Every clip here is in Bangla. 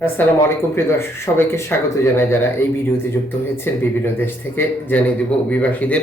আসসালামু আলাইকুম, প্রিয় দর্শক। সবাইকে স্বাগত জানাই। যারা এই ভিডিওতে যুক্ত হয়েছেন বিভিন্ন দেশ থেকে জানিয়ে দেব, অভিবাসীদের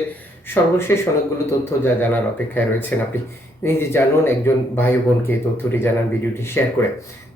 সর্বশেষ অনেকগুলো তথ্য যা জানার অপেক্ষায় রয়েছেন আপনি। নিজে জানুন, একজন ভাই বোনকে তথ্যটি জানান, ভিডিওটি শেয়ার করে।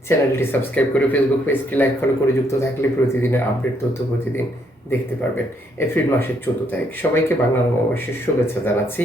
চ্যানেলটি সাবস্ক্রাইব করে ফেসবুক পেজটি লাইক ফলো করে যুক্ত থাকলে প্রতিদিনের আপডেট তথ্য প্রতিদিন দেখতে পারবেন। এপ্রিল মাসের চোদ্দ তারিখ। সবাইকে বাংলা নববর্ষের শুভেচ্ছা জানাচ্ছি।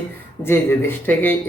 যে যে দেশ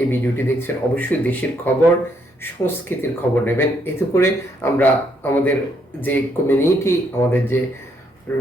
এই ভিডিওটি দেখছেন, অবশ্যই দেশের খবর সংস্কৃতির খবর নেবেন। এতে করে আমরা আমাদের যে কমিউনিটি আমাদের যে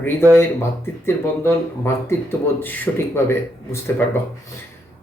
হৃদয়ের ভ্রাতৃত্বের বন্ধন মাতৃত্ববোধ সঠিকভাবে বুঝতে পারব।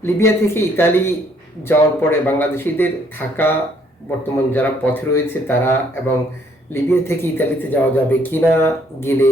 লিবিয়া থেকে ইতালি যাওয়ার পরে বাংলাদেশিদের থাকা বর্তমান যারা পথে রয়েছে তারা এবং লিবিয়া থেকে ইতালিতে যাওয়া যাবে কিনা গেলে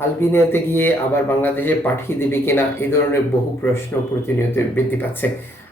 আলবেনিয়াতে গিয়ে আবার বাংলাদেশে পাঠিয়ে দেবে কিনা এই ধরনের বহু প্রশ্ন প্রতিনিয়ত বৃদ্ধি পাচ্ছে।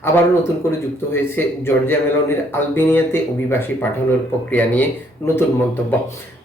আবারও নতুন করে যুক্ত হয়েছে জর্জিয়া মেলনের আলবেনিয়াতে অভিবাসী পাঠানোর প্রক্রিয়া নিয়ে নতুন মন্তব্য।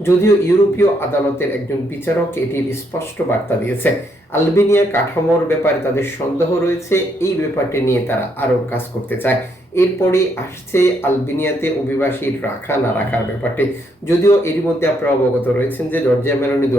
যদিও ইউরোপীয় আদালতের একজন বিচারক এটির স্পষ্ট বার্তা দিয়েছে। আলবেনিয়া কাঠামোর ব্যাপারে তাদের সন্দেহ রয়েছে। এই ব্যাপারটি নিয়ে তারা আরও কাজ করতে চায়। এরপরে আসছে আলবেনিয়াতে অভিবাসী রাখা না রাখার ব্যাপারটি। যদিও এরই মধ্যে আপনারা অবগত রয়েছেন যে জর্জিয়া মেলনি দু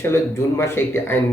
সালের জুন মাসে একটি আইন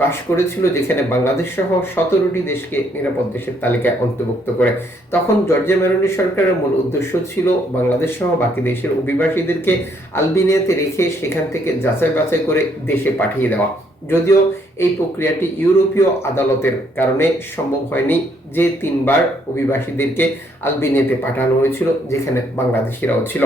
পাশ করেছিল, যেখানে বাংলাদেশ সহ সতেরোটি দেশকে নিরাপদ দেশের তালিকায় অন্তর্ভুক্ত করে। তখন জর্জিয়া মেরনি সরকারের মূল উদ্দেশ্য ছিল বাংলাদেশ সহ বাকি দেশের অভিবাসীদেরকে আলবেনিয়াতে রেখে সেখান থেকে যাচাই বাছাই করে দেশে পাঠিয়ে দেওয়া। যদিও এই প্রক্রিয়াটি ইউরোপীয় আদালতের কারণে সম্ভব হয়নি যে তিনবার অভিবাসীদেরকে আলবেনিয়াতে পাঠানো হয়েছিল, যেখানে বাংলাদেশিরাও ছিল।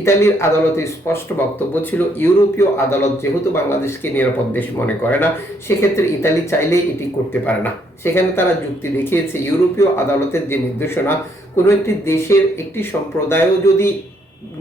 ইতালির আদালতের স্পষ্ট বক্তব্য ছিল, ইউরোপীয় আদালত যেহেতু বাংলাদেশকে নিরাপদ দেশ মনে করে না, সেক্ষেত্রে ইতালি চাইলে এটি করতে পারে না। সেখানে তারা যুক্তি দেখিয়েছে, ইউরোপীয় আদালতের যে নির্দেশনা, কোনো একটি দেশের একটি সম্প্রদায়ও যদি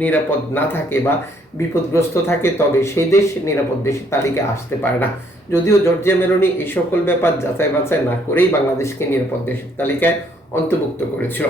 নিরাপদ না থাকে বা বিপদগ্রস্ত থাকে, তবে সেই দেশ নিরাপদ দেশের তালিকায় আসতে পারে না। যদিও জর্জিয়া মেলোনি এই সকল ব্যাপার যাচাই বাছাই না করেই বাংলাদেশকে নিরাপদ দেশের তালিকায় অন্তর্ভুক্ত করেছিল।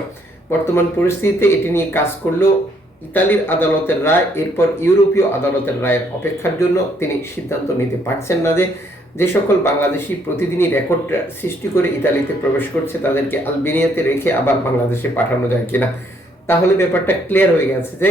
বর্তমান পরিস্থিতিতে এটি নিয়ে কাজ করলেও ইতালির আদালতের রায়, এরপর ইউরোপীয় আদালতের রায়ের অপেক্ষার জন্য তিনি সিদ্ধান্ত নিতে পারছেন না যে যে সকল বাংলাদেশি প্রতিদিনই রেকর্ড সৃষ্টি করে ইতালিতে প্রবেশ করছে, তাদেরকে আলবেনিয়াতে রেখে আবার বাংলাদেশে পাঠানো যায় কিনা। তাহলে ব্যাপারটা ক্লিয়ার হয়ে গেছে যে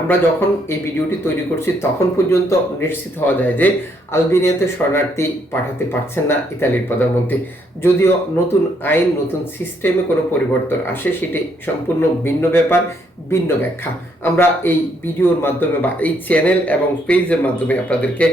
আমরা যখন এই ভিডিওটি তৈরি করছি তখন পর্যন্ত নিশ্চিত হওয়া যায় যে আলবেনিয়াতে শরণার্থী পাঠাতে পারছেন না ইতালির প্রধানমন্ত্রী। যদিও নতুন আইন নতুন সিস্টেমে কোনো পরিবর্তন আসে সেটি সম্পূর্ণ ভিন্ন ব্যাপার ভিন্ন ব্যাখ্যা। আমরা এই ভিডিওর মাধ্যমে বা এই চ্যানেল এবং পেজের মাধ্যমে আপনাদেরকে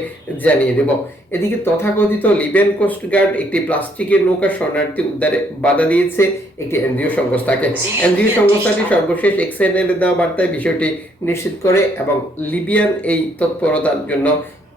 জানিয়ে দেব। এদিকে তথাকথিত লিবিয়ান কোস্ট গার্ড একটি প্লাস্টিকের নৌকা শরণার্থী উদ্ধারে বাধা দিয়েছে একটি এনজিও সংস্থাকে। এনজিও সংস্থাটি সর্বশেষ এক্সএনএল দেওয়া বার্তায় বিষয়টি নিশ্চিত করে এবং লিবিয়ান এই তৎপরতার জন্য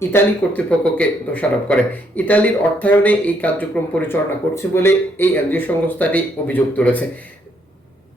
ইতালি কর্তৃপক্ষকে দোষারোপ করে। ইতালির অর্থায়নে এই কার্যক্রম পরিচালনা করছে বলে এই এনজিও সংস্থাটি অভিযোগ তুলেছে।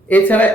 এছাড়া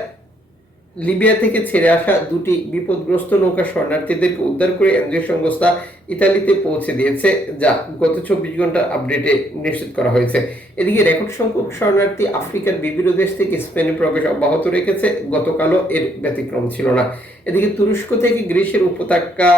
লিবিয়া থেকে ছেড়ে আসা দুটি বিপদগ্রস্ত নৌকা শরণার্থীদেরকে উদ্ধার করে এনজিও সংস্থা ইতালিতে পৌঁছে দিয়েছে, যা গত চব্বিশ ঘণ্টার আপডেটে নিশ্চিত করা হয়েছে। এদিকে রেকর্ড সংখ্যক শরণার্থী আফ্রিকার বিভিন্ন দেশ থেকে স্পেনে প্রবেশ অব্যাহত রেখেছে, গতকালও এর ব্যতিক্রম ছিল না। এদিকে তুরস্ক থেকে গ্রিসের উপত্যকা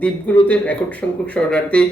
দ্বীপগুলোতে রেকর্ড সংখ্যক শরণার্থী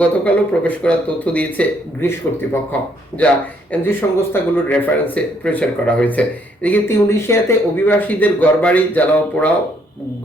গতকালও প্রবেশ করার তথ্য দিয়েছে গ্রিস কর্তৃপক্ষ, যা এনজিও সংস্থাগুলোর রেফারেন্সে প্রচার করা হয়েছে। এদিকে তিউনিশিয়াতে অভিবাসীদের গড়বাড়ি জ্বালাও পোড়াও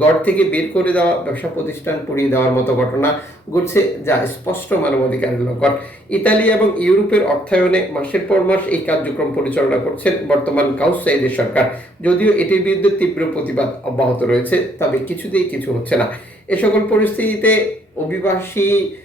গড় থেকে বের করে দেওয়া, ব্যবসা প্রতিষ্ঠান পুড়িয়ে দেওয়ার মতো ঘটনা ঘটছে, যা স্পষ্ট মানবাধিকারের লঙ্ঘন ইতালি এবং ইউরোপের অর্থায়নে মাসের পর মাস এই কার্যক্রম পরিচালনা করছেন বর্তমান কাউসাইদের সরকার। যদিও এটির বিরুদ্ধে তীব্র প্রতিবাদ অব্যাহত রয়েছে, তবে কিছুতেই কিছু হচ্ছে না। এ সকল পরিস্থিতিতে অভিবাসী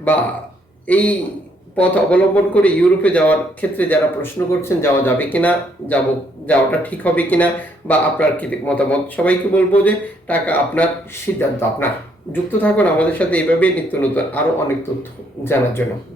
বা এই পথ অবলম্বন করে ইউরোপে যাওয়ার ক্ষেত্রে যারা প্রশ্ন করছেন, যাওয়া যাবে কিনা, যাব, যাওয়াটা ঠিক হবে কিনা বা আপনার কি মতামত? সবাইকে বলব যে টাকা আপনার, সিদ্ধান্ত আপনার। যুক্ত থাকুন আমাদের সাথে। এইভাবে নিত্য নতুন আরও অনেক তথ্য জানার জন্য।